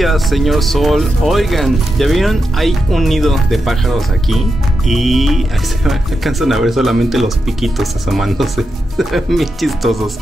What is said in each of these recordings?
días, señor Sol. Oigan, ¿ya vieron? Hay un nido de pájaros aquí y ahí se alcanzan a ver solamente los piquitos asomándose. Muy chistosos.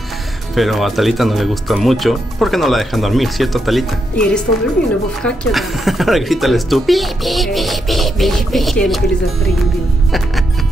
Pero a Talita no le gusta mucho porque no la dejan dormir, ¿cierto, Talita? Ficar agora. Ahora grítales tú. É, desde pequeno que eles aprendem.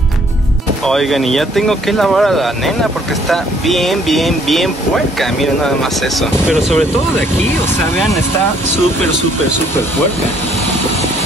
Oigan, y ya tengo que lavar a la nena porque está bien, bien, bien puerca. Miren nada más eso. Pero sobre todo de aquí, o sea, vean, está súper, súper, súper puerca.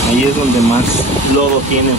Ahí es donde más lodo tiene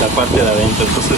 la parte de adentro. Entonces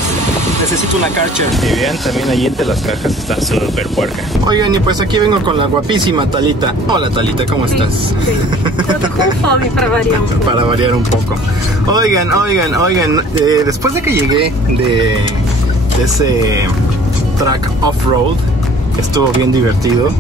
necesito una Karcher. Y vean, también ahí entre las cajas está súper puerca. Oigan, y pues aquí vengo con la guapísima Talita. Hola Talita, ¿cómo estás? Tô com fome pra variar um pouco. para variar un poco. Oigan, oigan, oigan, eh, después de que llegué de, ese track off-road, estuvo bien divertido.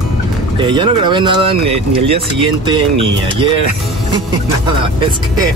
Eh, ya no grabé nada ni, ni el día siguiente ni ayer, nada. Es que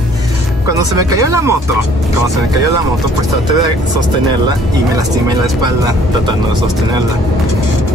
cuando se me cayó la moto, cuando se me cayó la moto, pues traté de sostenerla y me lastimé la espalda tratando de sostenerla.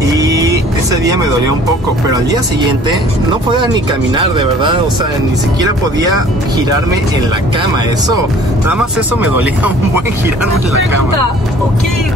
Y ese día me dolió un poco, pero al día siguiente no podía ni caminar, de verdad, o sea, ni siquiera podía girarme en la cama. Eso, nada más eso me dolía un buen girarme en la cama. Perguntar, o que,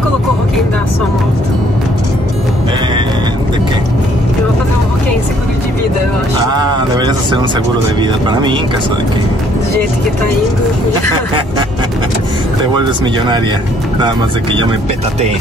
colocou o roquinho da sua moto? Eh, ¿De qué? Fazer um roquinho seguro de vida, eu acho. Ah, deberías hacer un seguro de vida para mí en caso de que Do jeito que tá indo. Te vuelves millonaria, nada más de que yo me petatee.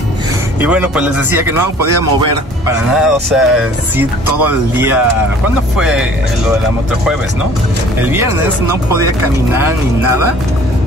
Y bueno, pues les decía que no me podía mover para nada, o sea, sí todo el día. ¿Cuándo fue lo de la moto jueves, no? El viernes no podía caminar ni nada,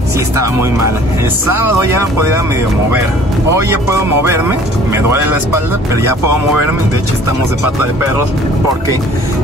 sí estaba muy mal. El sábado ya no podía medio mover. Hoy ya puedo moverme, me duele la espalda, pero ya puedo moverme. De hecho, estamos de pata de perros porque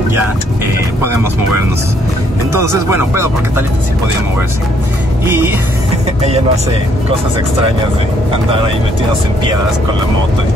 ya eh, podemos movernos. Entonces, bueno, puedo porque Talita sí podía moverse. Y ella no hace cosas extrañas de andar ahí metiéndose en piedras con la moto.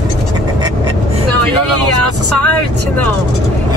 Não, e a parte, não.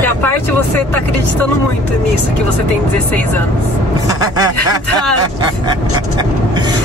E a parte você tá acreditando muito nisso, que você tem 16 anos.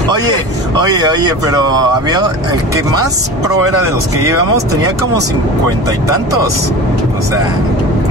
Oye, oye, oye, pero había el que más pro era de los que íbamos, tenía como cincuenta y tantos. O sea,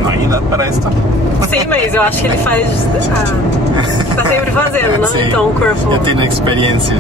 no hay edad para esto. Sim, mas eu acho que ele faz. Ah, tá sempre fazendo, não? Sí, Então o corpo. ya tiene experiencia.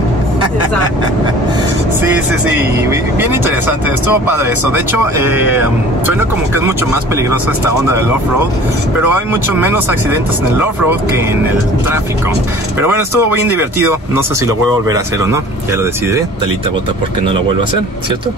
Exato. Sí, sí, sí, bien interesante, estuvo padre eso. De hecho, eh, suena como que es mucho más peligrosa esta onda del off-road, pero hay mucho menos accidentes en el off-road que en el tráfico. Pero bueno, estuvo bien divertido, no sé si lo voy a volver a hacer o no, ya lo decidiré. Talita vota porque no lo vuelvo a hacer, ¿cierto?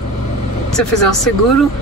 Se fizer seguro,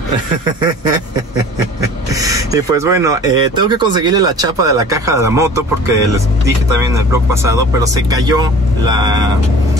Y pues bueno, eh, tengo que conseguirle la chapa de la caja de la moto porque les dije también en el blog pasado, pero se cayó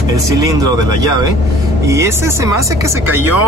el cilindro de la llave. Y ese se me hace que se cayó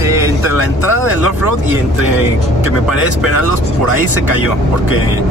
eh, entre la entrada del off-road y entre que me paré a esperarlos, por ahí se cayó porque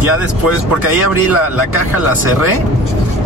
ya después, porque ahí abrí la, la caja, la cerré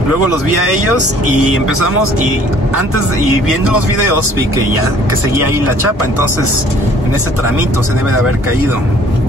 Luego los vi a ellos y empezamos y antes y viendo los videos vi que ya que seguía ahí la chapa, entonces en ese tramito se debe de haber caído,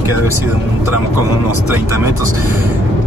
que debe haber sido un tramo como unos 30 metros.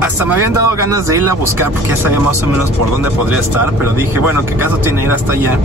Hasta me habían dado ganas de ir a buscar porque ya sabía más o menos por dónde podría estar, pero dije, bueno, ¿qué caso tiene ir hasta allá?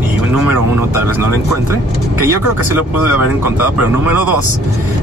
Y un número uno tal vez no lo encuentre, que yo creo que sí lo pude haber encontrado, pero número dos,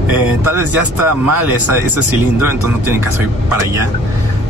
eh, tal vez ya está mal ese cilindro, entonces no tiene caso ir para allá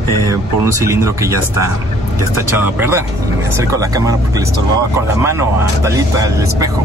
eh, por un cilindro que ya está está echado a perder. Me acerco la cámara porque le estorbaba con la mano a Talita el espejo.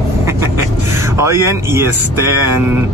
Oigan, y este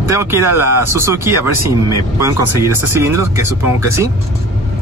tengo que ir a la Suzuki a ver si me pueden conseguir este cilindro, que supongo que sí.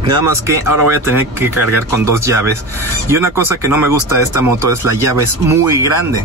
Nada más que ahora voy a tener que cargar con dos llaves. Y una cosa que no me gusta de esta moto es la llave es muy grande.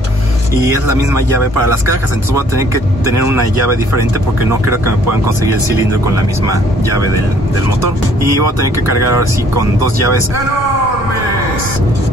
Y es la misma llave para las cajas. Entonces voy a tener que tener una llave diferente porque no creo que me puedan conseguir el cilindro con la misma llave del, motor. Y voy a tener que cargar ahora sí con dos llaves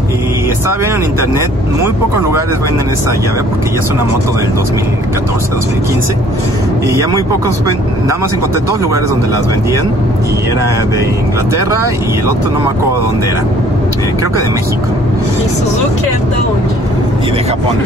Y estaba viendo en internet, muy pocos lugares venden esa llave porque ya es una moto del 2014, 2015. Y ya muy pocos, nada más encontré dos lugares donde las vendían. Y era de Inglaterra y el otro no me acuerdo dónde era. Eh, creo que de México. e Suzuki onde? Y de Japón.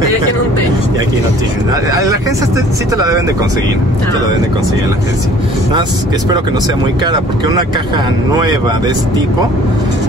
Y aquí no te. Y aquí no tienen. A la agencia este- sí te la deben de conseguir. Sí te la deben de conseguir en la agencia. Nada más que espero que no sea muy cara, porque una caja nueva de este tipo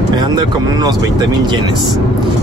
me anda como unos 20 mil yenes.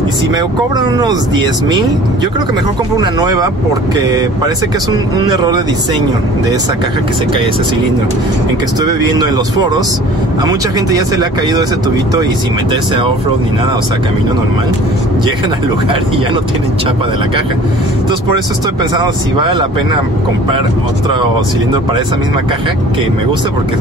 Y si me cobran unos 10 mil, yo creo que mejor compro una nueva porque parece que es un, un error de diseño de esa caja que se cae ese cilindro. En que estuve viendo en los foros, a mucha gente ya se le ha caído ese tubito y sin meterse a off-road ni nada, o sea, camino normal, llegan al lugar y ya no tienen chapa de la caja. Entonces por eso estoy pensando si vale la pena comprar otro cilindro para esa misma caja que me gusta porque es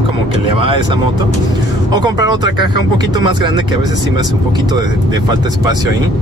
como que le va a esa moto. O comprar otra caja un poquito más grande que a veces sí me hace un poquito de, de falta espacio ahí.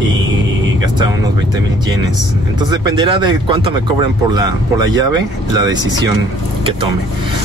Y gastar unos 20 mil yenes. Entonces dependerá de cuánto me cobren por la, por la llave, la decisión que tome.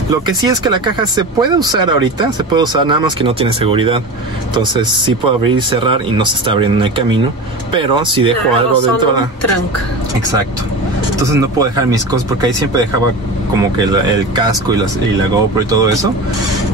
Lo que sí es que la caja se puede usar ahorita, se puede usar nada más que no tiene seguridad. Entonces sí puedo abrir y cerrar y no se está abriendo en el camino. Pero si dejo algo dentro de la... tranca. Exacto. Entonces no puedo dejar mis cosas porque ahí siempre dejaba como que la- el casco y, las- y la GoPro y todo eso.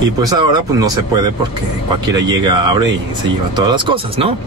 Y pues ahora pues no se puede porque cualquiera llega, abre y se lleva todas las cosas, ¿no?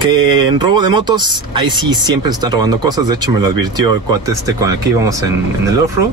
Que en robo de motos, ahí sí siempre se están robando cosas. De hecho me lo advirtió el cuate este con el que íbamos en, en el off-road.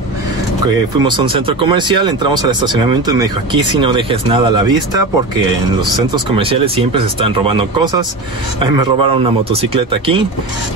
Fuimos a un centro comercial, entramos al estacionamiento y me dijo, aquí si no dejes nada a la vista porque en los centros comerciales siempre se están robando cosas. Ahí me robaron una motocicleta aquí.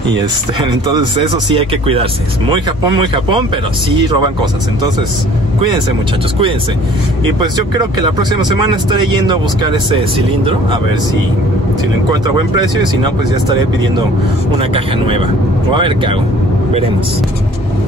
Y este, entonces eso sí hay que cuidarse. Es muy Japón, muy Japón, pero sí roban cosas. Entonces, cuídense muchachos, cuídense. Y pues yo creo que la próxima semana estaré yendo a buscar ese cilindro, a ver si, si lo encuentro a buen precio. Y si no, pues ya estaré pidiendo una caja nueva. O a ver qué hago. Veremos.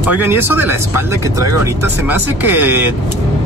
Oigan, y eso de la espalda que traigo ahorita, se me hace que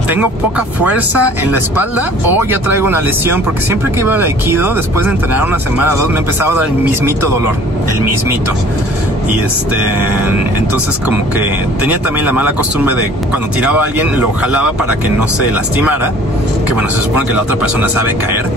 tengo poca fuerza en la espalda o ya traigo una lesión, porque siempre que iba al aikido, después de entrenar una semana o dos, me empezaba a dar el mismito dolor, el mismito. Y este, entonces como que tenía también la mala costumbre de cuando tiraba a alguien, lo jalaba para que no se lastimara, que bueno, se supone que la otra persona sabe caer.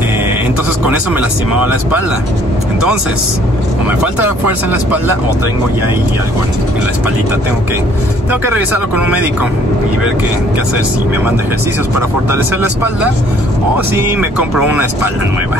Eh, entonces con eso me lastimaba la espalda. Entonces, o me falta fuerza en la espalda o tengo ya ahí algo en, en la espaldita. Tengo que, tengo que revisarlo con un médico y ver qué, qué hacer. Si me manda ejercicios para fortalecer la espalda o si me compro una espalda nueva.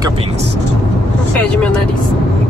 ¿Qué opinas? Pede meu nariz.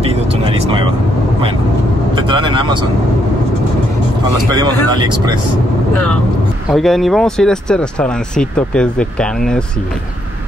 Pido tu nariz nueva. Bueno, te traen en Amazon. O las pedimos en AliExpress. Não. Oigan, y vamos a ir a este restaurancito que es de carnes y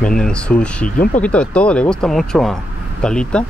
venden sushi y un poquito de todo. Le gusta mucho a Talita.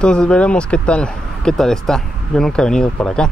Entonces veremos qué tal, qué tal está. Yo nunca he venido por acá.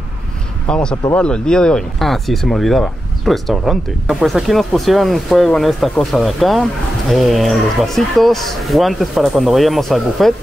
Vamos a probarlo el día de hoy. Ah, sí, se me olvidaba. Restaurante. Pues aquí nos pusieron fuego en esta cosa de acá. eh, los vasitos, guantes para cuando vayamos al buffet,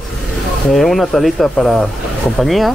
eh, una talita para compañía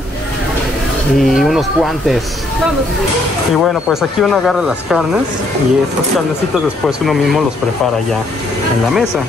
y unos guantes Vamos. y bueno, pues aquí uno agarra las carnes y estos carnecitos después uno mismo los prepara ya en la mesa.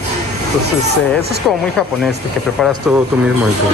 Entonces, eh, eso es como muy japonés, que preparas todo tú mismo en tu,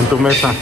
en tu mesa.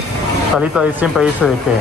Talita siempre dice de que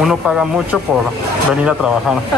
uno paga mucho por venir a trabajar.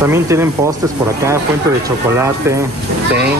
También tienen postres por acá, fuente de chocolate, té.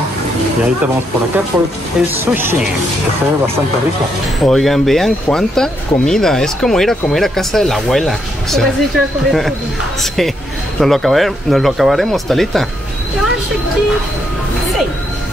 Y ahorita vamos por acá por el sushi, que se ve bastante rico. Oigan, vean cuánta comida. Es como ir a comer a casa de la abuela. O sea, Mas a gente vai comer tudo. Sí, nos lo, acabar- nos lo acabaremos, Talita. Eu acho que. Sei.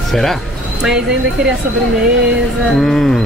¿Será? Mas ainda queria sobremesa. Mm.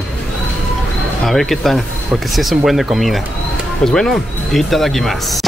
A ver qué tal, porque sí es un buen de comida. Pues bueno, itadakimasu.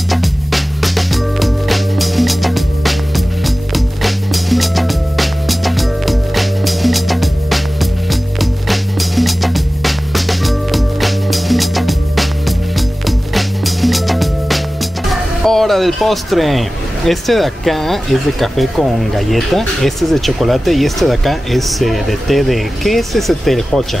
Del postre. Este de acá es de café con galleta, este es de chocolate y este de acá es eh, de té de... ¿Qué es ese té? Hocha.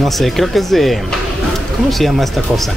No sé, creo que es de... ¿Cómo se llama esta cosa?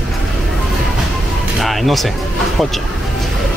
Ay, no sé. Hocha.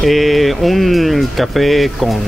Eh, un café con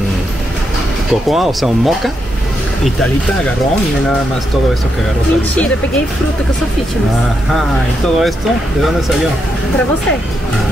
cocoa, o sea, un moca. Y Talita agarró, miren nada más todo esto que agarró Talita. Mentira, peguei fruta que sou fitness. Ajá, y todo esto, ¿de dónde salió? Pra você.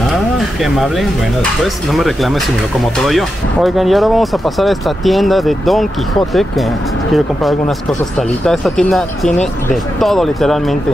Ah, qué amable. Bueno, después no me reclames si me lo como todo yo. Oigan, y ahora vamos a pasar a esta tienda de Don Quijote que quiero comprar algunas cosas talita. Esta tienda tiene de todo literalmente.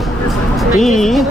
Y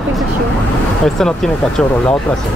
esta no tiene cachorro, la otra sí.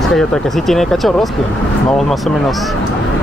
Es que hay otra que sí tiene cachorros, que vamos más o menos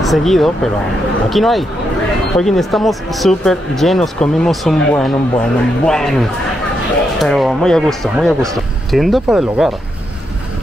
seguido, pero aquí no hay. Oigan, estamos súper llenos, comimos un buen, un buen, un buen. Pero muy a gusto, muy a gusto. Tienda para el hogar.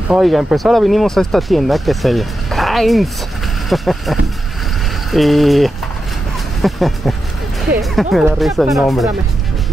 Oigan, pues ahora vinimos a esta tienda que es el Heinz. y ¿Qué? me da risa el nombre.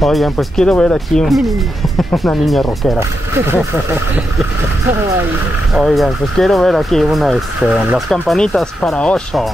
Oigan, pues quiero ver aquí un- una niña rockera. Oigan, pues quiero ver aquí una, este, las campanitas para oso.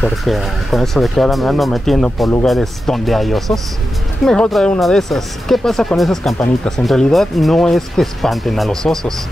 Porque con eso de que ahora me ando metiendo por lugares donde hay osos, mejor traer una de esas. ¿Qué pasa con esas campanitas? En realidad no es que espanten a los osos,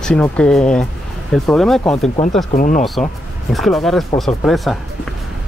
sino que el problema de cuando te encuentras con un oso es que lo agarres por sorpresa.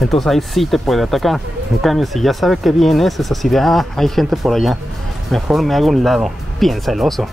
Entonces ahí sí te puede atacar. En cambio, si ya sabe que vienes, es así de, ah, hay gente por allá. Mejor me hago un lado. Piensa el oso.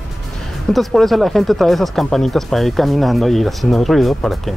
Entonces por eso la gente trae esas campanitas para ir caminando y ir haciendo ruido para que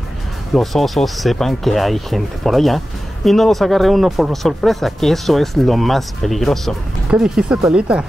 los osos sepan que hay gente por allá y no los agarre uno por sorpresa, que eso es lo más peligroso. ¿Qué dijiste, Talita?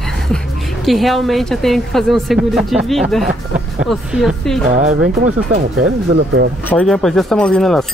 Que realmente eu tenho que fazer um seguro de vida. ou sim, ou sim. Ay, ven cómo es esta mujer, es de lo peor. Oigan, pues ya estamos viendo las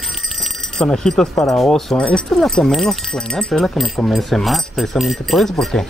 sonajitas para oso. Esta es la que menos suena, pero es la que me convence más, precisamente por eso, porque,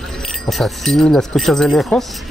o sea, sí la escuchas de lejos,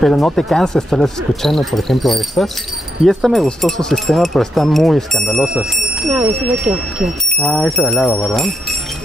pero no te cansa estarlas escuchando, por ejemplo, estas. Y esta me gustó su sistema, pero están muy escandalosas. Ah, esse daqui, ó. Aqui, ó. Ah, esa de al lado, ¿verdad?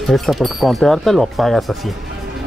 Esta, porque cuando te harta lo apagas así.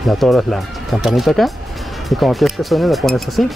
Le atoras la campanita acá. Y como quieres que suene, la pones así.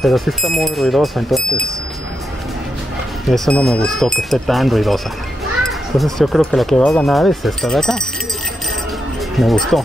Pero sí está muy ruidosa, entonces. Eso no me gustó, que esté tan ruidosa. Entonces yo creo que la que va a ganar es esta de acá. Me gustó.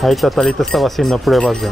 Ahí Tatalita estaba haciendo pruebas de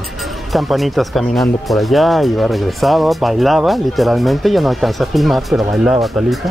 campanitas caminando por allá, iba regresaba, bailaba literalmente, ya no alcanza a filmar, pero bailaba Talita.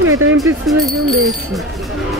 Preciso de.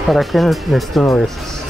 ¿Para qué necesito uno de esos?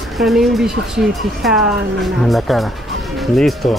Bicho te picar, nem nada. En la cara. Listo.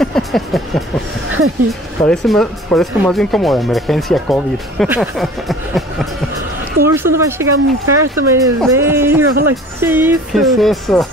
Parece más, parece más bien como de emergencia COVID. O urso não vai chegar muito perto, mas ele. Eu falo, que isso? ¿Qué es eso?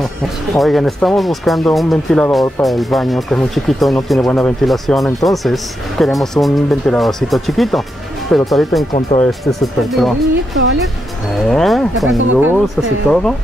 Oigan, estamos buscando un ventilador para el baño que es muy chiquito y no tiene buena ventilación, entonces queremos un ventiladorcito chiquito. Pero Talita encontró este super pro. Bonito, olha. ¿Eh? Con colocar no luces y todo.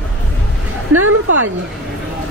Não, não pode.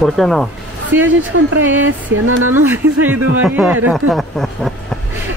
¿Por qué no? Se a gente comprar esse, a Naná não vai sair do banheiro.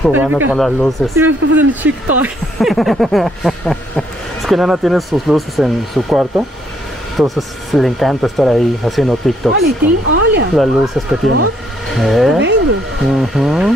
Jugando con las luces. E vai ficar fazendo TikTok. Es que Nana tiene sus luces en su cuarto, entonces le encanta estar ahí haciendo TikTok. Olha, tem, olha. Las luces que tiene. Tá ¿Eh? vendo?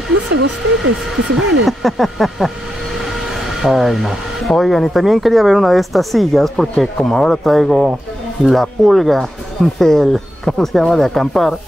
Nossa, eu gostei desse. Desse banner. Ay, no. Oigan, y también quería ver una de estas sillas porque como ahora traigo la pulga del, ¿cómo se llama? De acampar,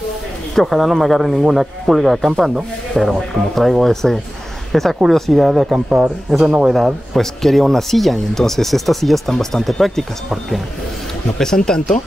que ojalá no me agarre ninguna pulga acampando, pero como traigo ese, esa curiosidad de acampar, esa novedad, pues quería una silla y entonces estas sillas están bastante prácticas porque no pesan tanto,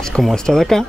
es como esta de acá.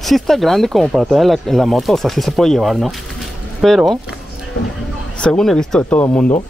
Sí está grande como para traer la moto, o sea, sí se puede llevar, ¿no? Pero según he visto de todo el mundo,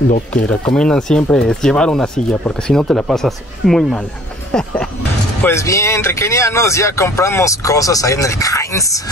lo que recomiendan siempre es llevar una silla, porque si no te la pasas muy mal. Pues bien, riquenianos, ya compramos cosas ahí en el Heinz.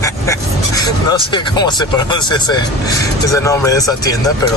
no sé cómo se pronuncia ese, ese nombre de esa tienda, pero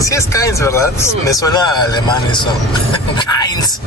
sí es Heinz, ¿verdad? Me suena a alemán eso. Heinz.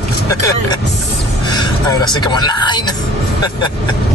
Algo así como Nine.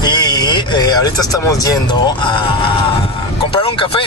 Y eh, ahorita estamos yendo a comprar un café.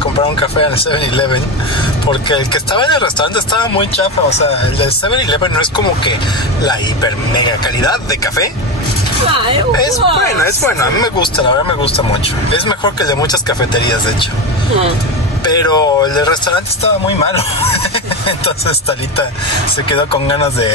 Comprar un café al 7-Eleven. Porque el que estaba en el restaurante estaba muy chafa. O sea, el del 7-Eleven no es como que la hiper mega calidad de café. Es bueno, es bueno. A mí me gusta, la verdad me gusta mucho. Es mejor que el de muchas cafeterías, de hecho. Pero el del restaurante estaba muy malo. Entonces Talita se quedó con ganas de,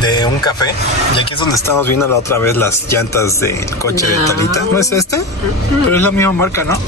de un café. Y aquí es donde estamos viendo la otra vez las llantas del coche de. Talita. ¿No es este? Pero es la misma marca, ¿no?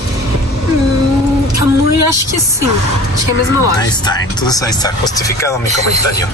Acho que sim. Acho que é a mesma Ahí loja. está, entonces ahí está, justificado mi comentario.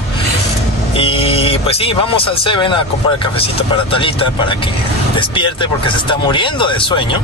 Y pues sí, vamos al Seven a comprar el cafecito para Talita para que despierte porque se está muriendo de sueño.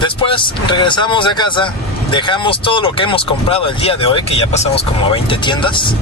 Después regresamos de casa, dejamos todo lo que hemos comprado el día de hoy, que ya pasamos como a 20 tiendas.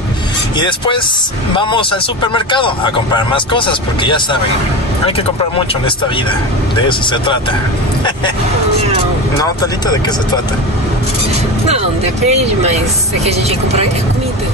Y después vamos al supermercado a comprar más cosas porque ya saben, hay que comprar mucho en esta vida, de eso se trata. Não, Thalita, de que se trata? Não, depende, mas é que a gente ia comprar é comida.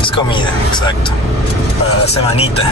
Es comida, exacto. Para la semanita.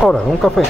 Ahora, un café.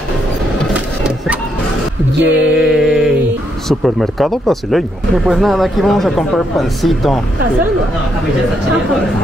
Yay. Supermercado brasileño. Y pues nada, aquí vamos a comprar pancito.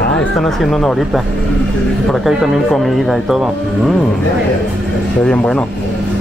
Ah, están haciendo una ahorita. Por acá hay también comida y todo. Mmm, está bien bueno.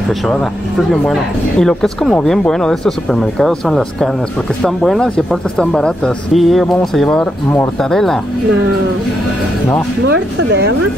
Feijoada. Esto es bien bueno. Y lo que es como bien bueno de estos supermercados son las carnes, porque están buenas y aparte están baratas. Y vamos a llevar mortadela. Não. ¿No? Mortadela,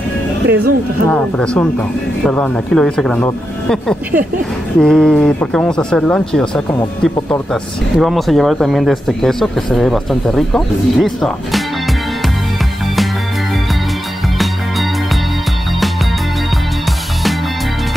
presunto. Ah, presunto. Perdón, aquí lo dice grandote. y porque vamos a hacer lunch, o sea, como tipo tortas. Y vamos a llevar también de este queso que se ve bastante rico. Y listo.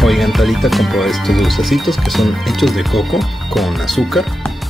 Oigan, Talita compró estos dulcecitos que son hechos de coco con azúcar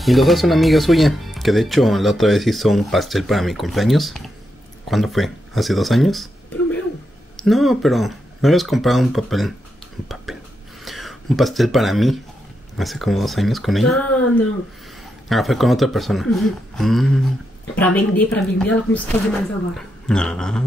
y los hace una amiga suya, que de hecho la otra vez hizo un pastel para mi cumpleaños. ¿Cuándo fue? ¿Hace dos años? No, pero me habías comprado un papel, un papel, un pastel para mí hace como dos años con ella. Ah, não. Ah, fue con otra persona. Mm. Pra vender, pra vender, ela começou a fazer mais agora. Ah.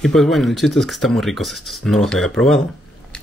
Y pues bueno, el chiste es que están muy ricos estos. No los había probado.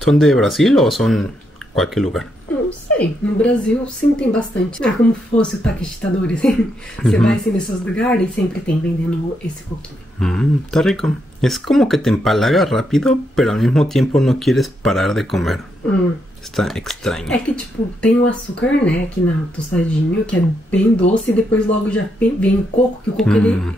¿Son de Brasil o son cualquier lugar? Não sei. No Brasil, sim, tem bastante. É como fosse o taquistador, assim. Você vai assim nesses lugares e sempre tem vendendo esse coquinho. Mm, está rico. Es como que te empalaga rápido, pero al mismo tiempo no quieres parar de comer. Hum. Está extraño. É que, tipo, tem o açúcar, né, aqui na tostadinho, que é bem doce, e depois logo já vem o coco, que o coco, ele,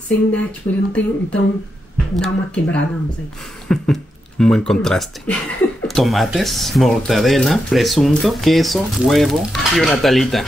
sem, né, tipo, ele não tem, então dá uma quebrada, não sei. Un buen contraste. Tomates, mortadela, presunto, queso, huevo y una talita.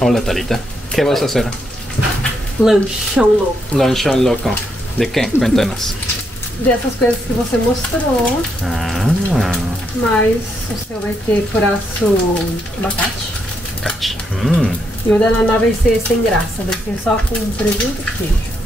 Hola talita. ¿Qué vas a hacer? Lanchão louco. Lunchón loco. ¿De qué? Cuéntanos. Dessas coisas que você mostrou, Ah, mas o seu vai ter furaço abacate. cachi. Mm. E o da Naná vai ser sem graça, vai ser só com presunto e queijo.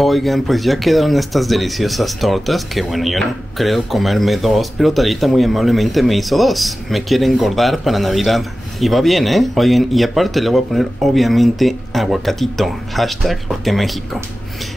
Oigan, pues ya quedaron estas deliciosas tortas que bueno, yo no creo comerme dos, pero Talita muy amablemente me hizo dos. Me quiere engordar para Navidad. Y va bien, ¿eh? Oigan, y aparte le voy a poner obviamente aguacatito. Hashtag porque México.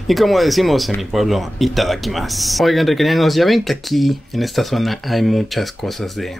Y como decimos en mi pueblo, itadakimasu. Oigan, requerianos, ya ven que aquí en esta zona hay muchas cosas de,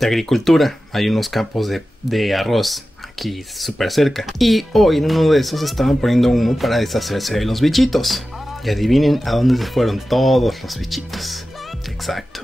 de agricultura. Hay unos campos de, de arroz aquí súper cerca. Y hoy en uno de esos estaban poniendo humo para deshacerse de los bichitos. Y adivinen a dónde se fueron todos los bichitos. Exacto.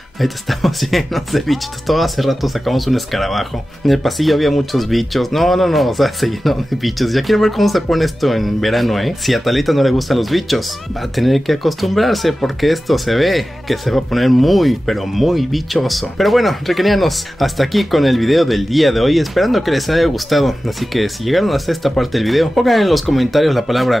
Ahorita estamos llenos de bichitos. Todo hace rato sacamos un escarabajo. En el pasillo había muchos bichos. No, no, no. O sea, se llenó de bichos. Ya quiero ver cómo se pone esto en verano, ¿eh? Si a Talita no le gustan los bichos, va a tener que acostumbrarse porque esto se ve que se va a poner muy, pero muy bichoso. Pero bueno, requenianos, hasta aquí con el video del día de hoy. Esperando que les haya gustado. Así que si llegaron hasta esta parte del video, pongan en los comentarios la palabra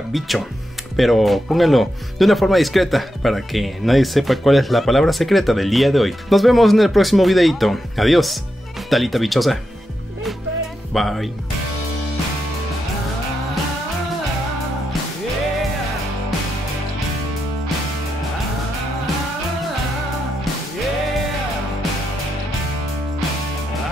bicho pero pónganlo de una forma discreta para que nadie sepa cuál es la palabra secreta del día de hoy. Nos vemos en el próximo videito. Adiós, Talita Bichosa. Bye.